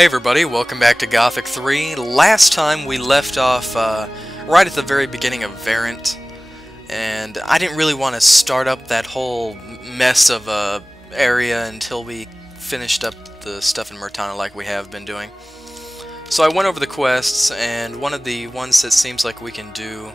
Hey everybody, welcome back to Gothic 3. Last time we left off uh, right at the very beginning of Varant, and I didn't really want to start up that whole mess of a area until we finished up the stuff in Myrtana like we have been doing. So I went over the quests, and one of the ones that seems like we can do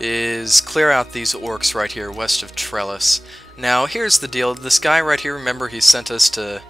is clear out these orcs right here west of Trelis. Now here's the deal, this guy right here, remember he sent us to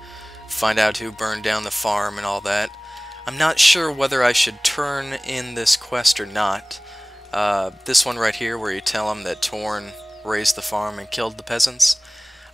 find out who burned down the farm and all that. I'm not sure whether I should turn in this quest or not. Uh, this one right here where you tell him that Torn raised the farm and killed the peasants.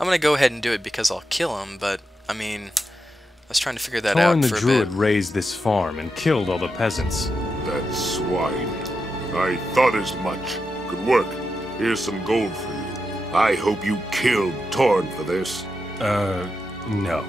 I'm going to go ahead and do it because I'll kill him, but, I mean, I was trying to figure that Torn out the for a druid bit. raised this farm and killed all the peasants. That swine. I thought as much. Good work. Here's some gold for you. I hope you killed Torn for this. Uh, no.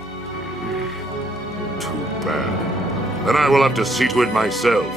Too. Then I will have to see to it myself.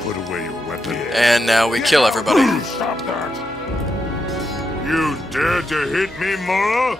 Put away your weapon. And now we kill everybody. Stop that! You dare to hit me, Morra?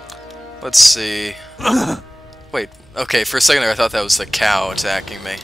Let's see. Wait, okay, for a second there I thought that was the cow attacking me.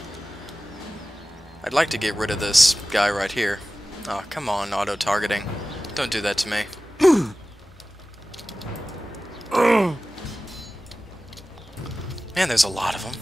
I'd like to get rid of this guy right here. Oh, come on, auto-targeting. Don't do that to me. Man, there's a lot of them.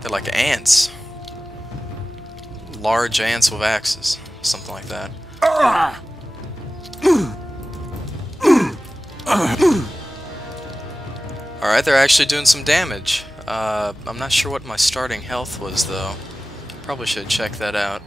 They're like ants. Large ants with axes. Something like that. Alright, they're actually doing some damage. Uh, I'm not sure what my starting health was, though. Probably should check that out.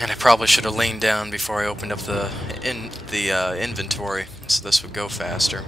And I probably should have leaned down before I opened up the in the uh, inventory, so this would go faster.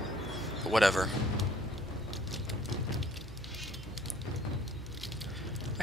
But whatever.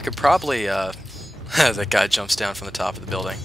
Could probably, uh... that guy jumps down from the top of the building.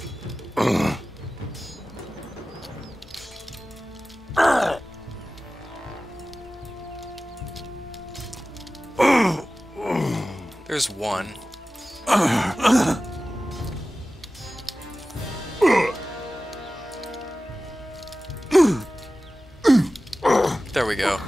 There's one. There we go.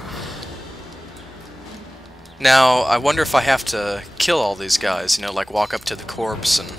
Now, I wonder if I have to kill all these guys, you know, like walk up to the corpse and,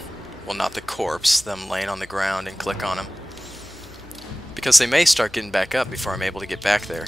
well, not the corpse, them laying on the ground and click on them. Because they may start getting back up before I'm able to get back there.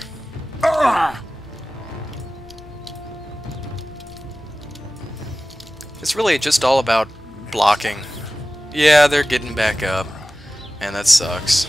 It's really just all about blocking. Yeah, they're getting back up. and that sucks.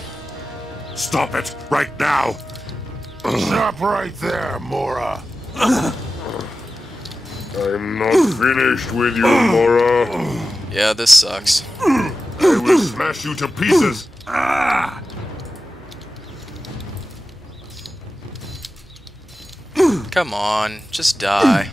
Stop it, right now! Stop right there, Morra! I'm not finished with you, Morra. Yeah, this sucks. I will smash you to pieces. Come on, just die.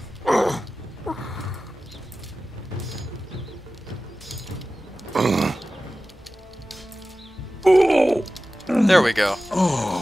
There we go.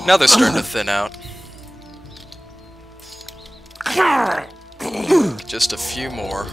Now they're starting to thin out. Just a few more.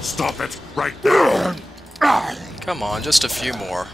Stop it, right there! Come on, just a few more.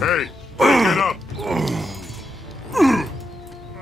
Hey, pick it up!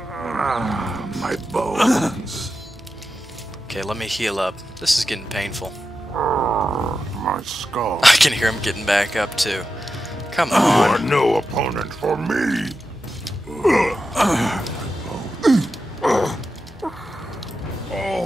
Ah, my bones. Let me heal up. This is getting painful. My skull. I can hear him getting back up too. Come on. You are no opponent for me.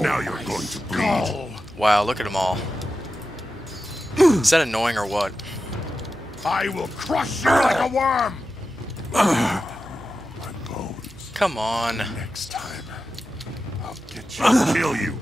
Now you're going to bleed. Wow, look at them all. Is that annoying or what? I will crush you like a worm. My bones. Come on. Next time, I'll get you. I'll kill you.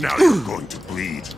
Now you're going to bleed.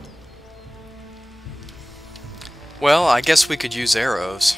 Well, I guess we could use arrows.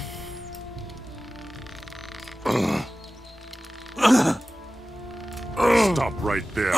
Stop right there.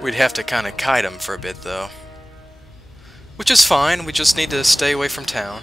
We'd have to kind of kite him for a bit, though. Which is fine, we just need to stay away from town.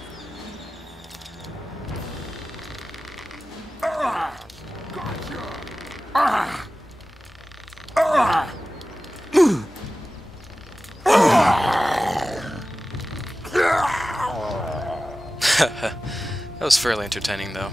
that was fairly entertaining, though.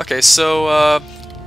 Okay, so, uh,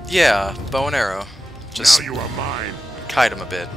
yeah, bow and arrow. Just now you are mine. kite him a bit.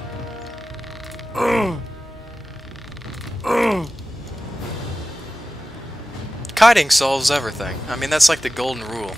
Kiting solves everything. I mean, that's like the golden rule.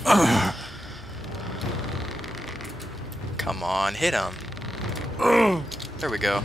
Come on, hit him. There we go.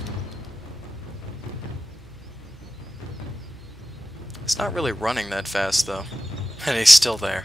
It's not really running that fast, though. And he's still there.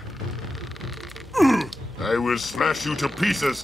I will smash you to pieces.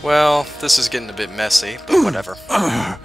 Well, this is getting a bit messy, but whatever.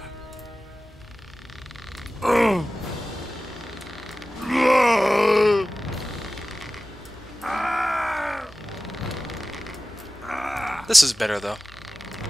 This is better, though.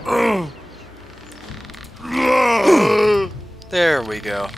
There we go.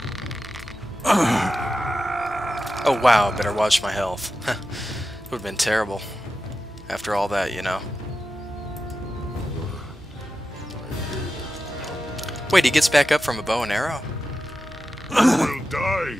Oh wow, better watch my health. it Would have been terrible. After all that, you know. Wait, he gets back up from a bow and arrow? will die.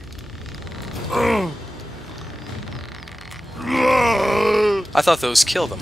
I thought those killed him.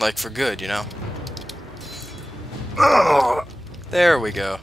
Like for good, you know? There we go.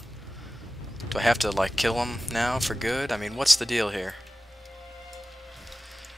Do I have to, like, kill him now for good? I mean, what's the deal here?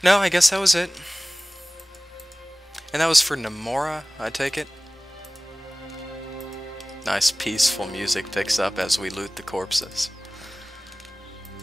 No, I guess that was it. And that was for Nemora, I take it? Nice peaceful music picks up as we loot the corpses.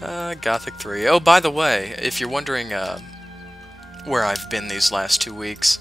Uh, Gothic 3. Oh, by the way, if you're wondering uh, where I've been these last two weeks,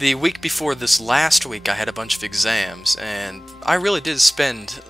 the week before this last week I had a bunch of exams, and I really did spend,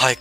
like,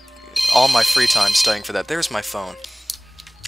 all my free time studying for that. There's my phone.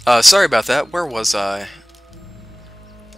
Uh, sorry about that. Where was I?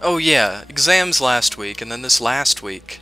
Oh yeah, exams last week, and then this last week,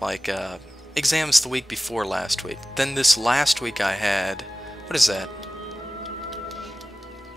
like, uh, exams the week before last week. Then this last week I had, what is that?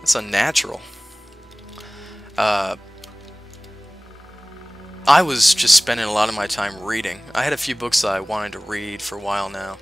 It's unnatural. Uh, I was just spending a lot of my time reading. I had a few books that I wanted to read for a while now.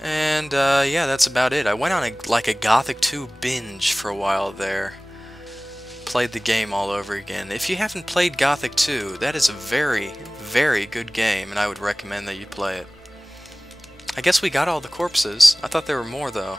And, uh, yeah, that's about it. I went on a, like a Gothic 2 binge for a while there. Played the game all over again. If you haven't played Gothic 2, that is a very, very good game, and I would recommend that you play it. I guess we got all the corpses. I thought there were more, though.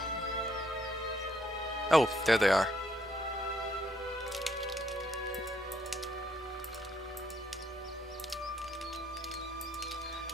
Oh, there they are.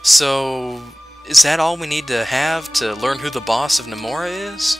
So, is that all we need to have to learn who the boss of Nemora is?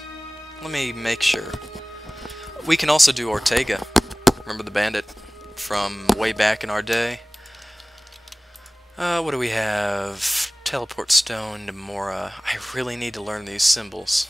Let me make sure. We can also do Ortega. Remember the bandit from way back in our day? Uh, what do we have? Teleport Stone, Nemora. I really need to learn these symbols.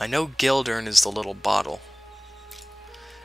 I know Geldern is the little bottle.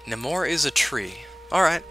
Namor is a tree. Alright.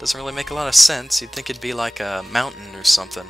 Doesn't really make a lot of sense. You'd think it'd be like a mountain or something.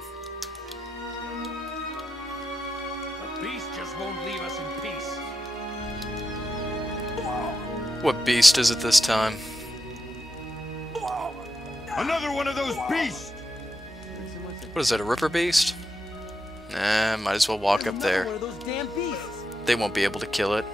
The beast just won't leave us in peace. What beast is it this time? Another one of those beasts! What is it, a Ripper Beast? Nah, might as well walk up there. One of those damn beasts. They won't be able to kill it.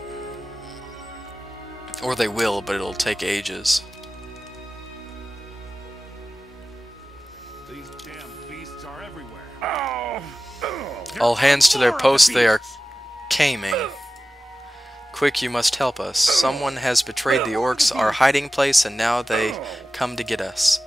Or they will, but it'll take ages. All hands to their posts, they are caming. Quick, you must help us. Someone has betrayed the orcs, our hiding place, and now they come to get us.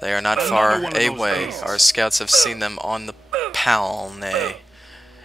They are not far away. Our scouts have seen them on the Palne.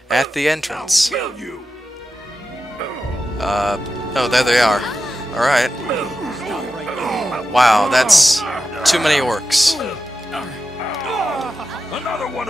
At the entrance. Uh, oh, there they are. Alright. Wow, that's too many orcs.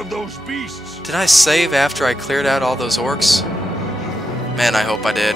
Of those beasts! Did I save after I cleared out all those orcs? Man, I hope I did.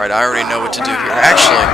Alright, I already know what to do here. Actually...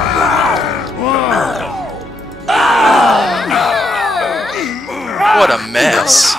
What a mess.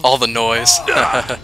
all the noise. No!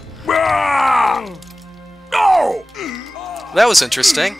that was interesting.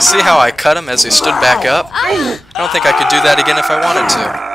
See how I cut him as he stood back up? I don't think I could do that again if I wanted to.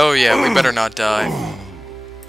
Oh yeah, we better not die.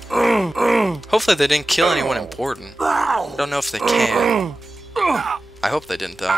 Hopefully they didn't kill anyone important. I don't know if they can. I hope they didn't though.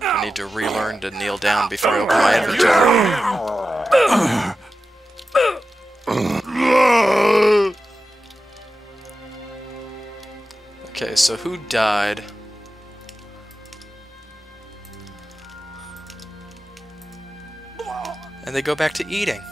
I need to relearn to kneel down before I open my inventory. Okay, so who died? And they go back to eating.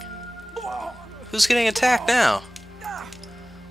Who's getting attacked now?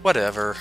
Whatever.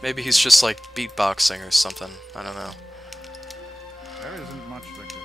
Maybe he's just like beatboxing or something. I don't know. There isn't much that could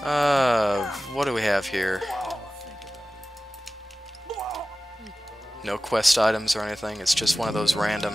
happen. Uh, what do we have here? No quest items or anything. It's just one of those random.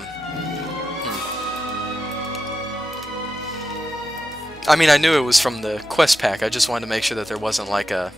I mean, I knew it was from the quest pack. I just wanted to make sure that there wasn't like a.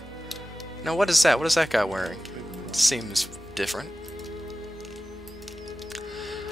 No, what is that? What is that guy wearing? It seems different.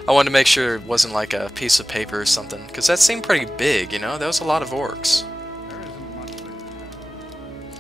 I wanted to make sure it wasn't like a piece of paper or something, because that seemed pretty big, you know? That was a lot of orcs.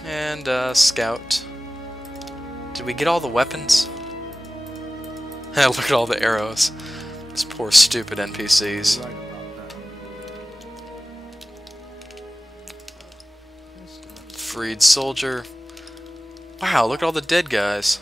And, uh, scout. Did we get all the weapons? Look at all the arrows. These poor stupid NPCs. Freed soldier. Wow, look at all the dead guys.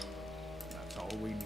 That's all we need.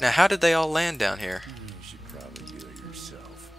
Now, how did they all land down here? Hmm, you should probably do it yourself.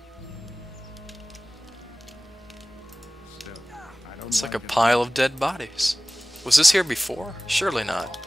Still, I don't It's like a pile of dead bodies. Was this here before? Surely not.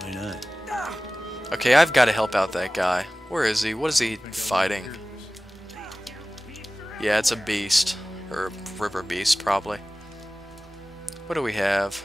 Why not? Okay, I've got to help out that guy. Where is he? What is he fighting? Yeah, it's a beast. Or river beast, probably. What do we have?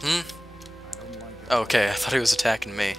Hmm? I don't like it. Okay, I thought he was attacking me.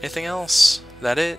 Anything else? That it?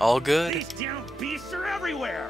All good? These damn beasts are everywhere!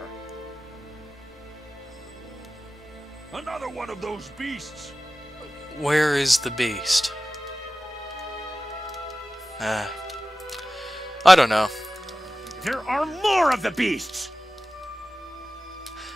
Another one of those beasts! Where is the beast? Ah. I don't know. There are more of the beasts!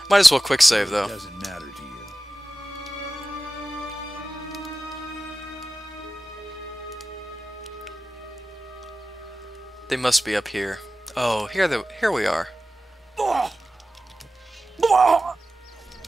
Might as well quick save though. Doesn't matter to you. They must be up here. Oh, here the here we are.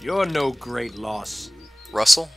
You're no great loss. Russell?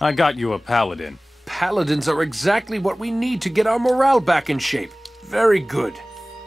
I got you a paladin. Paladins are exactly what we need to get our morale back in shape. Very good.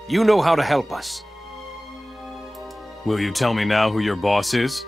You know how to help us. Will you tell me now who your boss is?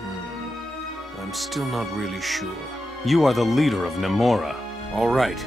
Hmm. I'm still not really sure. You are the leader of Nemora. All right.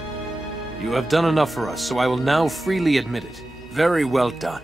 You have done enough for us, so I will now freely admit it. Very well done.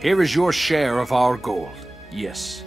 Here is your share of our gold. Yes,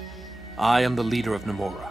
I am the leader of Nemora.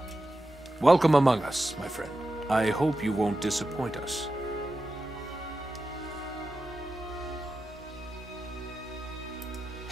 Welcome among us, my friend. I hope you won't disappoint us.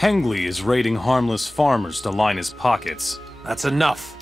Hengly is raiding harmless farmers to line his pockets. That's enough.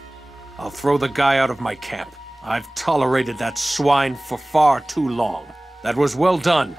I'll throw the guy out of my camp. I've tolerated that swine for far too long. That was well done.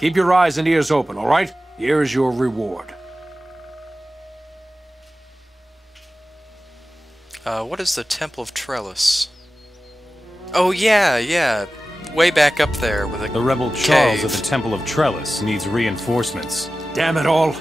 Keep your eyes and ears open, all right? Here is your reward. Uh, what is the Temple of Trelis? Oh yeah, yeah. Way back up there with a The rebel Charles of cave. the Temple of Trelis needs reinforcements. Damn it all.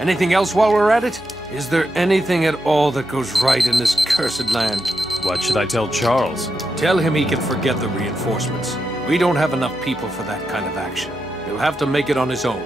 Anything else while we're at it? Is there anything at all that goes right in this cursed land? What should I tell Charles? Tell him he can forget the reinforcements. We don't have enough people for that kind of action. He'll have to make it on his own.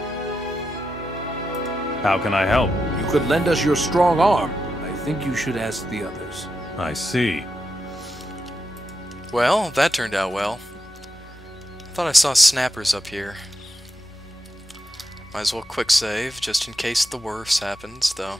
How can I help? You could lend us your strong arm. I think you should ask the others. I see. Well, that turned out well. I thought I saw snappers up here. Might as well quick save, just in case the worst happens, though.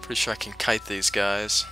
Pretty sure I can kite these guys.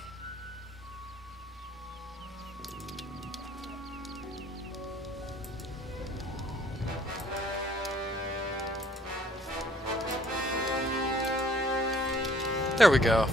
There we go.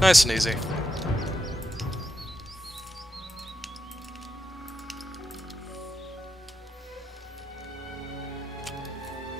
Nice and easy.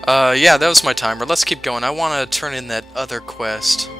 Uh, yeah, that was my timer. Let's keep going. I want to turn in that other quest.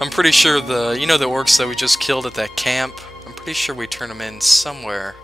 I'm pretty sure the, you know the orcs that we just killed at that camp? I'm pretty sure we turn them in somewhere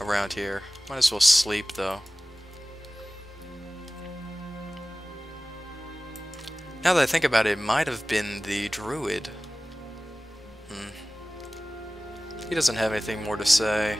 around here. Might as well sleep, though. Now that I think about it, it might have been the druid. Hmm. He doesn't have anything more to say.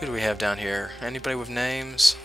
Who do we have down here? Anybody with names?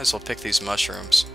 Might as well pick these mushrooms.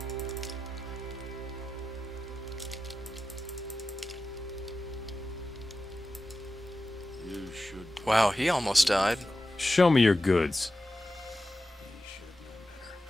You should. Wow, he almost died. Show me your goods.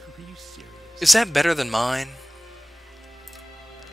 Are you serious? Is that better than mine?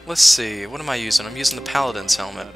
Let's see, what am I using? I'm using the Paladin's helmet.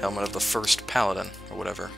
Helmet of the first Paladin, or whatever.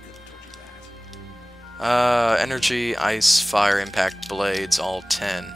Uh, energy, ice, fire, impact, blades, all 10.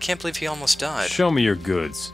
Can't believe he almost died. Show me your goods.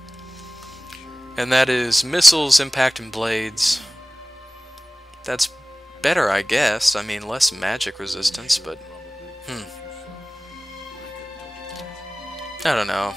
And that is missiles, impact, and blades. That's better, I guess. I mean, less magic resistance, but... Hmm. I don't know.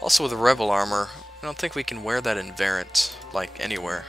Also with the Rebel armor, I don't think we can wear that in Varant, like, anywhere.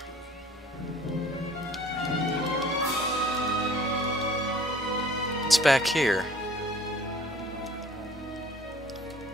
It's back here.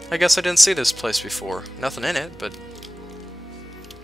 I guess I didn't see this place before. Nothing in it, but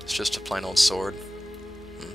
it's just a plain old sword. Hmm.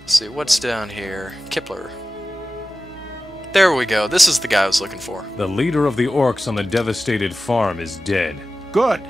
Let's see, what's down here? Kipler. There we go. This is the guy I was looking for. The leader of the orcs on the devastated farm is dead. Good.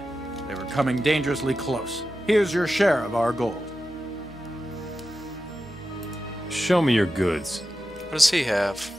They were coming dangerously close. Here's your share of our gold. Show me your goods. What does he have?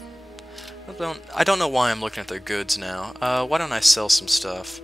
I don't, I don't know why I'm looking at their goods now. Uh, why don't I sell some stuff?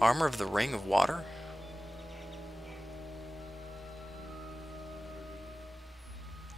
Armor of the Ring of Water?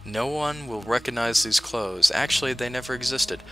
No one will recognize these clothes. Actually, they never existed.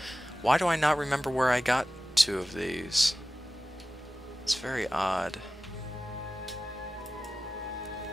Why do I not remember where I got two of these? It's very odd.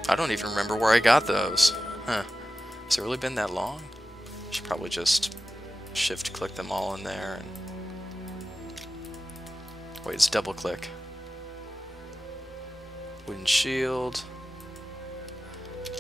I don't even remember where I got those. Huh. Has it really been that long? Should probably just shift click them all in there and wait it's double click. Wooden shield.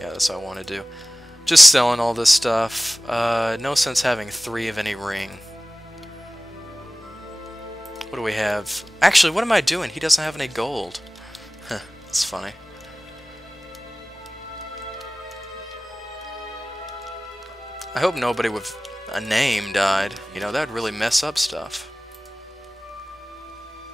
Yeah that's what I want to do. Just selling all this stuff. Uh, no sense having three of any ring. What do we have? Actually what am I doing? He doesn't have any gold. That's funny. I hope nobody with a name died. You know, that would really mess up stuff.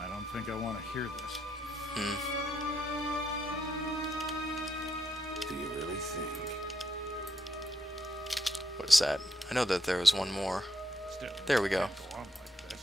I don't think I want to hear this. Hmm. Do you really think? What is that? I know that there was one more. Still, There we go. go like.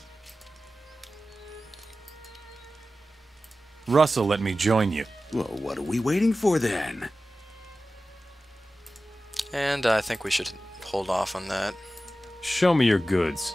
Russell let me join you. Well, what are we waiting for then? And I think we should hold off on that. Show me your goods.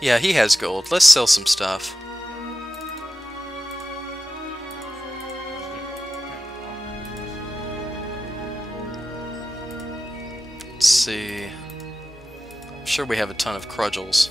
Yeah, he has gold. Let's sell some stuff. Let's see. I'm sure we have a ton of crudgles.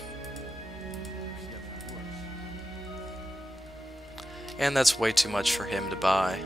And that's way too much for him to buy.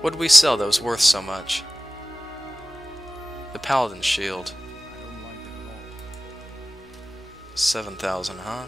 What did we sell that was worth so much? The Paladin Shield. Like it at all. 7,000, huh?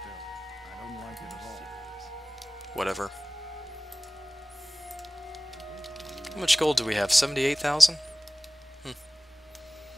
Still, I don't like it at all. Whatever. How much gold do we have? 78,000?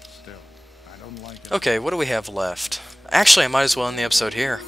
Still, I don't like it. Okay, what do we have left? actually, I might as well end the episode here.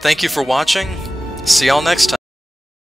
Thank you for watching. See y'all next time.